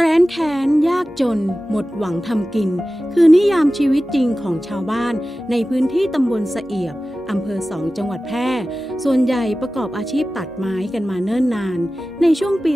แร้นแค้นยากจน หมดหวังทำกิน คือนิยามชีวิตจริงของชาวบ้านในพื้นที่ตำบลสะเอียบอำเภอสองจังหวัดแพร่ ส่วนใหญ่ประกอบอาชีพตัดไม้กันมาเนิ่นนาน ในช่วงปี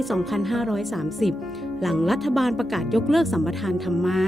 2530 หลังรัฐบาลประกาศยกเลิกสัมปทานทำไม้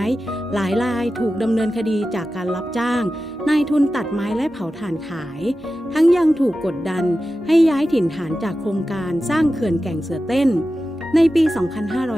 หลายรายถูกดำเนินคดีจากการรับจ้าง นายทุนตัดไม้และเผาถ่านขาย ทั้งยังถูกกดดันให้ย้ายถิ่นฐานจากโครงการสร้างเขื่อนแก่งเสือเต้น ในปี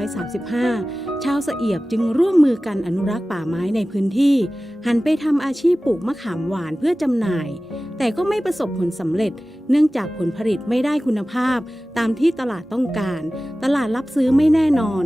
2535 ชาวสะเอียบจึงร่วมมือกันอนุรักษ์ป่าไม้ในพื้นที่ หันไปทำอาชีพปลูกมะขามหวานเพื่อจำหน่าย แต่ก็ไม่ประสบผลสำเร็จ เนื่องจากผลผลิตไม่ได้คุณภาพ ตามที่ตลาดต้องการ ตลาดรับซื้อไม่แน่นอน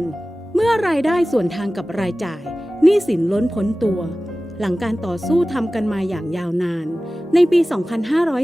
เมื่อรายได้ส่วนทางกับรายจ่ายหนี้สินล้นพ้นตัว หลังการต่อสู้ทำกันมาอย่างยาวนาน ในปี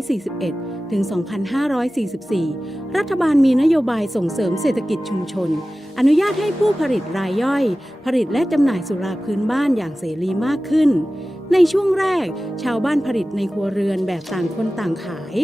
2541 ถึง 2544 รัฐบาลมีนโยบายส่งเสริมเศรษฐกิจชุมชน อนุญาตให้ผู้ผลิตรายย่อย ผลิตและจำหน่ายสุราพื้นบ้านอย่างเสรีมากขึ้น ในช่วงแรก ชาวบ้านผลิตในครัวเรือนแบบต่างคนต่างขาย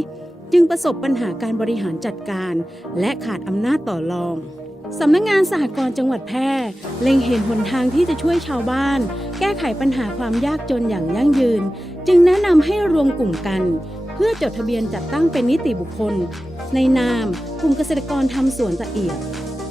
จึงประสบปัญหาการบริหารจัดการ และขาดอำนาจต่อรองสำนักงงานสหกรณ์จังหวัดแพร่เล็งเห็นหนทางที่จะช่วยชาวบ้าน ก้ไขปัญหาความยากจนอย่างยั่งยืน จึงแนะนำให้รวมกลุ่มกัน เพื่อจดทะเบียนจัดตั้งเป็นนิติบุคคล ในนามกลุ่มเกษตรกรทำสวนตะเอียด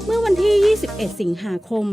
เมื่อวันที่ 21 สิงหาคม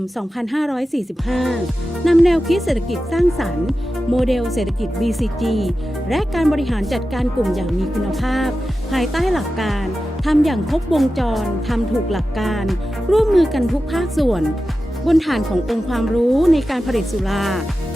2545 นำแนวคิดเศรษฐกิจสร้างสรรค์ โมเดลเศรษฐกิจ BCG และการบริหารจัดการกลุ่มอย่างมีคุณภาพ ภายใต้หลักการ ทำอย่างครบวงจร ทำถูกหลักการ ร่วมมือกันทุกภาคส่วน บนฐานขององค์ความรู้ในการผลิตสุรา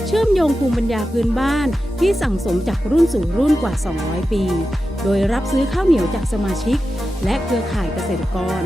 เชื่อมโยงภูมิปัญญาพื้นบ้านที่สั่งสมจากรุ่นสู่รุ่นกว่า 200 ปี โดยรับซื้อข้าวเหนียวจากสมาชิก และเครือข่ายเกษตรกร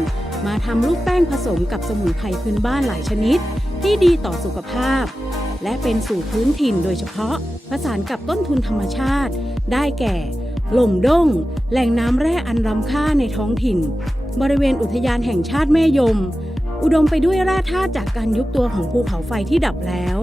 มาทำลูกแป้งผสมกับสมุนไพรพื้นบ้านหลายชนิด ที่ดีต่อสุขภาพ และเป็นสู่พื้นถิ่นโดยเฉพาะ ผสานกับต้นทุนธรรมชาติ ได้แก่หล่มด้ง แหล่งน้ำแร่อันล้ำค่าในท้องถิ่น บริเวณอุทยานแห่งชาติแม่ยม อุดมไปด้วยแร่ธาตุจากการยุบตัวของภูเขาไฟที่ดับแล้ว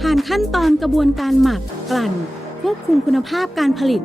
ผ่านขั้นตอนกระบวนการหมักกลั่น ควบคุมคุณภาพการผลิต